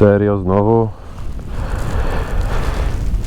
Serio, znowu?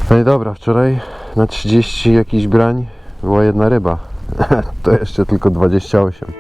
No i dobra, wczoraj na 30 jakiś brań była jedna ryba. to jeszcze tylko 28.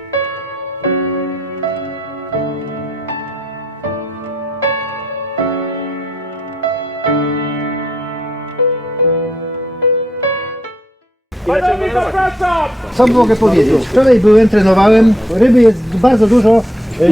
Co mogę powiedzieć? Wczoraj byłem, trenowałem, ryby jest bardzo dużo,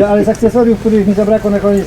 ale z akcesoriów, których mi zabrakło na koniec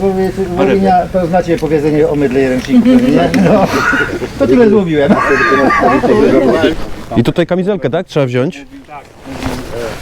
łowienia, to znacie powiedzenie o mydle i ręczniku, nie? No, to tyle złowiłem. I tutaj kamizelkę, tak? Trzeba wziąć?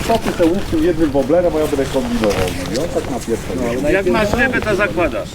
Stopy te łupki jednym woblerem, a ja będę kombinował. I on tak na pierwsze. Jak masz rybę, to zakładasz.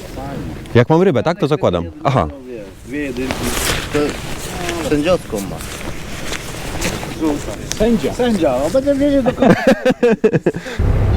Jak mam rybę, tak? To zakładam. Aha. Dwie jedynki. Sędziowską ma. Sędzia. Sędzia, no będę wiedział do końca.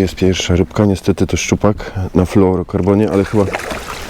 Jest pierwsza rybka, niestety to szczupak na fluorokarbonie, ale chyba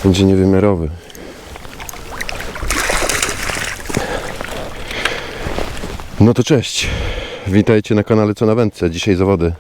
będzie niewymiarowy. No to cześć. Witajcie na kanale Co na Wędce. Dzisiaj zawody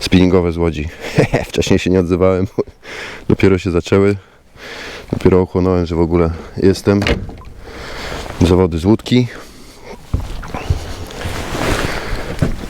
spinningowe z Łodzi. Wcześniej się nie odzywałem. Dopiero się zaczęły. Dopiero ochłonąłem, że w ogóle jestem. Zawody z łódki.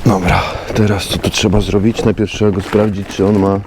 Dobra, teraz co tu trzeba zrobić? Najpierw trzeba go sprawdzić, czy on ma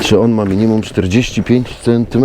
czy on ma minimum 45 cm.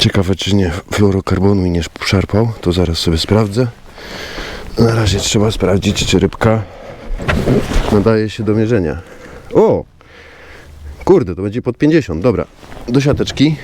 Ciekawe, czy nie fluorokarbonu i nie szarpał, to zaraz sobie sprawdzę. Na razie trzeba sprawdzić, czy rybka nadaje się do mierzenia. O! Kurde, to będzie pod 50. Dobra, do siateczki.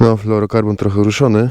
No, fluorokarbon trochę ruszony.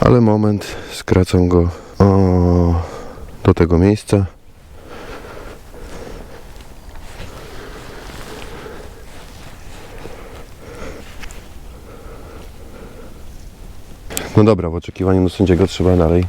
Ale moment, skracam go o, do tego miejsca. No dobra, w oczekiwaniu do sędziego trzeba dalej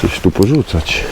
coś tu porzucać.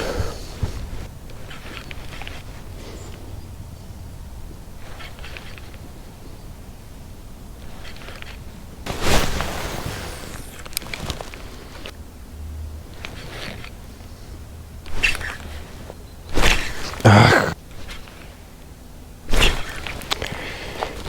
Ach.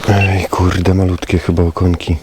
Ej, kurde, malutkie chyba okonki.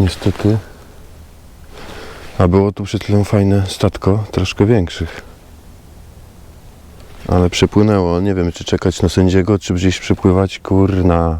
Niestety. A było tu przed chwilą fajne statko, troszkę większych. Ale przepłynęło. Nie wiem, czy czekać na sędziego, czy gdzieś przepływać. Kurna.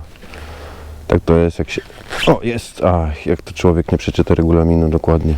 Tak to jest, jak się... O, jest! Ach, jak to człowiek nie przeczyta regulaminu dokładnie.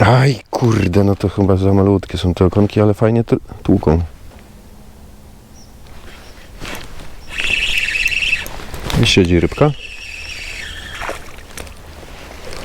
Aj, kurde, no to chyba za malutkie są te okonki, ale fajnie tłuką. I siedzi rybka.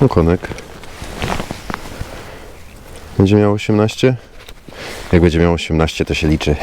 Okonek. Będzie miał 18? Jak będzie miał 18, to się liczy.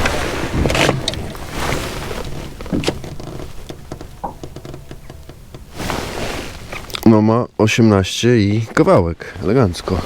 No ma 18 i kawałek. Elegancko.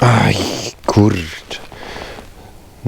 Aj, kurczę.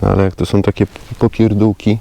No ale jak to są takie popierdółki,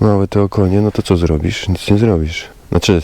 małe te okonie, no to co zrobisz? Nic nie zrobisz. Znaczy,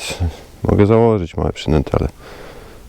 mogę założyć małe przynęty, ale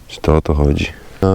Czy to o to chodzi? A,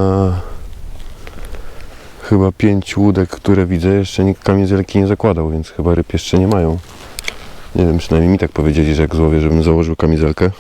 chyba pięć łódek, które widzę, jeszcze nikt kamizelki nie zakładał, więc chyba ryb jeszcze nie mają. Nie wiem, przynajmniej mi tak powiedzieli, że jak złowię, żebym założył kamizelkę.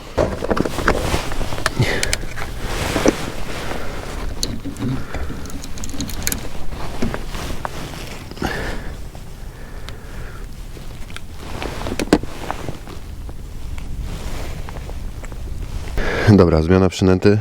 Dobra, zmiana przynęty.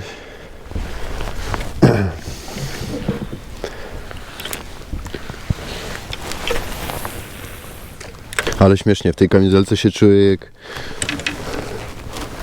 Ale śmiesznie, w tej kamizelce się czuję jak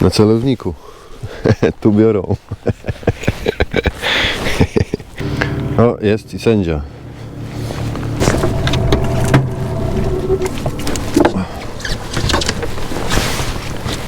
na celowniku. tu biorą. o, jest i sędzia.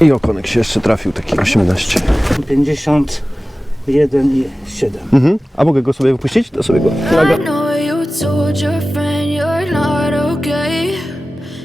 I okonek się jeszcze trafił, taki 18. 51 i 7. Mhm. A mogę go sobie wypuścić? To sobie go I know you told your friend you're not okay.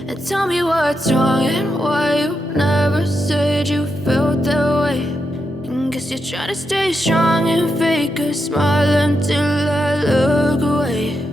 And tell me what's wrong and why you never said you felt that way. And guess you're trying to stay strong and fake a smile until I look away.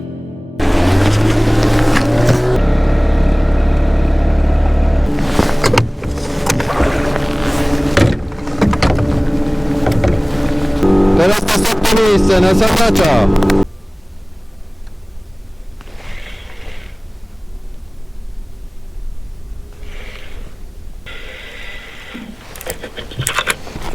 Miejsce na zaznacza.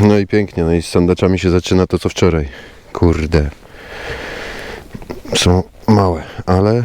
No i pięknie, no i z sandaczami się zaczyna to co wczoraj. Kurde. Są małe, ale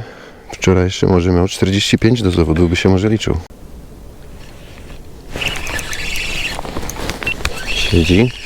wczoraj jeszcze może miał 45 do zawodu, by się może liczył. Siedzi.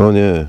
O nie.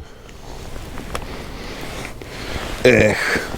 Ech.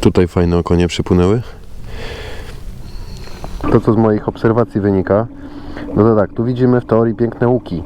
Tutaj fajne okonie przypłynęły. To co z moich obserwacji wynika, no to tak, tu widzimy w teorii piękne łuki,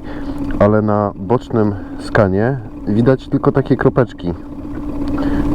ale na bocznym skanie widać tylko takie kropeczki.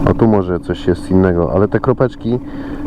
A tu może coś jest innego, ale te kropeczki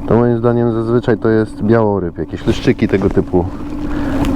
to moim zdaniem zazwyczaj to jest białoryb, jakieś leszczyki tego typu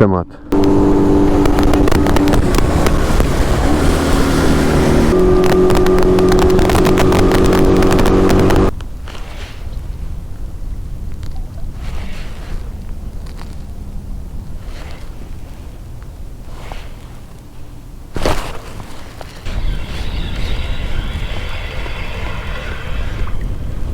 temat.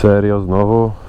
Serio, znowu?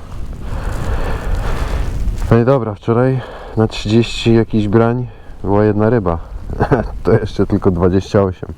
No i dobra, wczoraj na 30 jakiś brań była jedna ryba. to jeszcze tylko 28.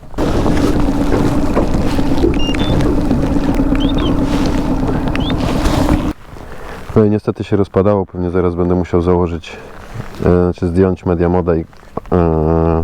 No i niestety się rozpadało, pewnie zaraz będę musiał założyć, e, znaczy zdjąć media moda i, e,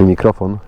i mikrofon.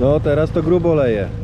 No teraz to grubo leje.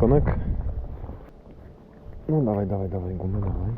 Okonek. No dawaj, dawaj, dawaj, gumę, dawaj.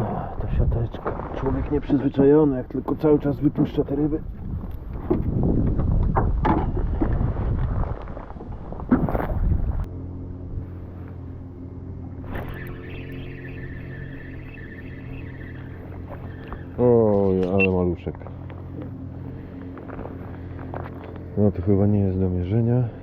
Ach, ta siateczka. Człowiek nieprzyzwyczajony, jak tylko cały czas wypuszcza te ryby. Oj, ale maluszek. No to chyba nie jest do mierzenia.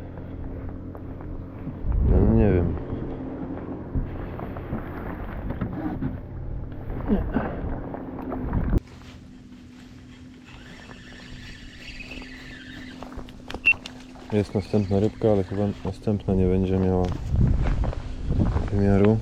No, nie wiem. Jest następna rybka, ale chyba następna nie będzie miała wymiaru.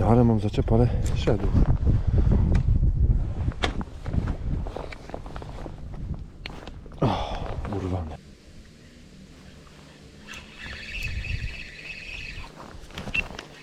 Kurde, ale mam zaczep, ale szedł.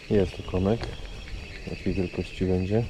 Jest tu konek. Jakiej wielkości będzie?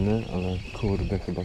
Kolejny, ale kurde chyba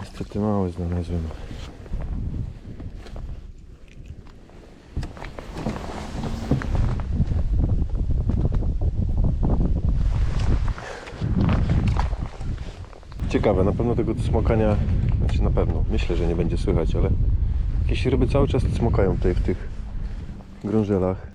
niestety mały znalazłem. Ciekawe, na pewno tego smokania, znaczy na pewno, myślę, że nie będzie słychać, ale jakieś ryby cały czas smokają tutaj w tych grążelach.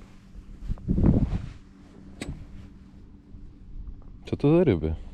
Co to za ryby?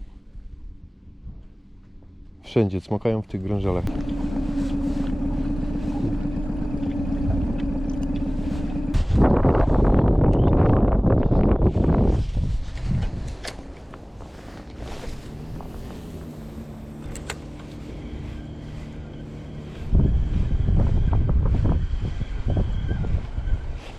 Wszędzie smokają w tych grążelach.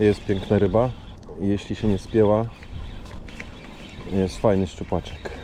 Jest piękna ryba. Jeśli się nie spięła, jest fajny szczupaczek.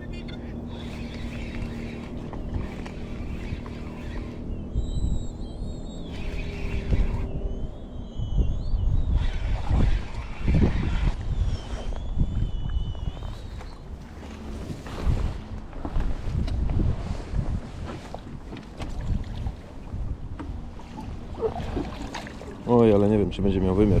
Oj, ale nie wiem, czy będzie miał wymiar.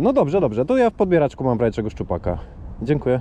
No dobrze, dobrze. To ja w podbieraczku mam brajczego szczupaka. Dziękuję.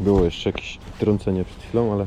Było jeszcze jakieś trącenie przed chwilą, ale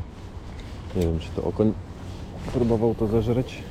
nie wiem, czy to okoń próbował to zażreć.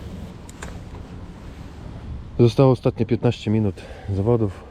Zostało ostatnie 15 minut zawodów.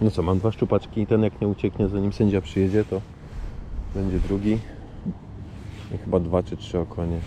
No co, mam dwa szczupaczki i ten jak nie ucieknie zanim sędzia przyjedzie, to będzie drugi. I chyba dwa czy trzy okonie.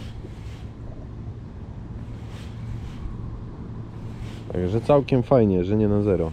Także całkiem fajnie, że nie na zero.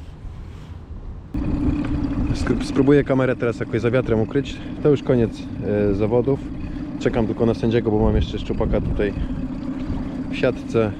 Spróbuję kamerę teraz jakoś za wiatrem ukryć. To już koniec e, zawodów. Czekam tylko na sędziego, bo mam jeszcze szczupaka tutaj w siatce.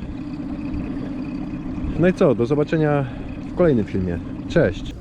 No i co, do zobaczenia w kolejnym filmie. Cześć!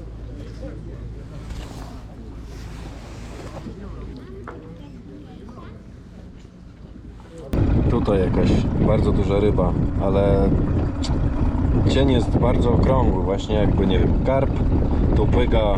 Tutaj jakaś bardzo duża ryba, ale cień jest bardzo okrągły, właśnie jakby, nie wiem, karp, topyga,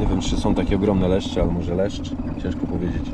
nie wiem czy są takie ogromne leszcze, ale może leszcz, ciężko powiedzieć.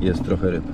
Jest trochę ryb.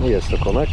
No Jest to konek.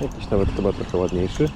Jakiś nawet chyba trochę ładniejszy.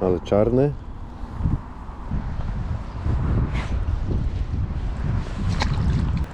Ale czarny.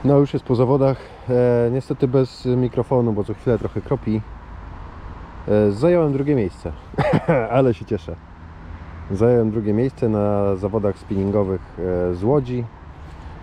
No już jest po zawodach. E, niestety bez mikrofonu, bo co chwilę trochę kropi. E, zająłem drugie miejsce, ale się cieszę. Zająłem drugie miejsce na zawodach spinningowych e, z Łodzi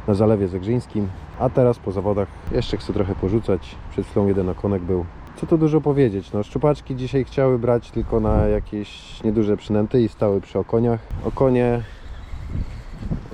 na Zalewie Zegrzyńskim. A teraz po zawodach jeszcze chcę trochę porzucać. Przed chwilą jeden okonek był. Co tu dużo powiedzieć? No, szczupaczki dzisiaj chciały brać tylko na jakieś nieduże przynęty i stały przy okoniach. Okonie,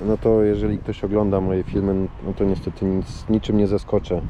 no to jeżeli ktoś ogląda moje filmy, no to niestety nic, niczym nie zaskoczę.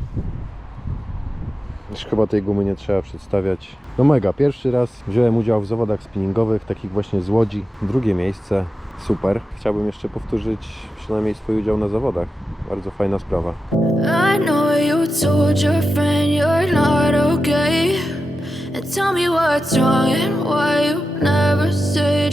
Już chyba tej gumy nie trzeba przedstawiać. No mega, pierwszy raz wziąłem udział w zawodach spinningowych, takich właśnie z Łodzi. Drugie miejsce, super. Chciałbym jeszcze powtórzyć przynajmniej swój udział na zawodach. Bardzo fajna sprawa.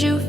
I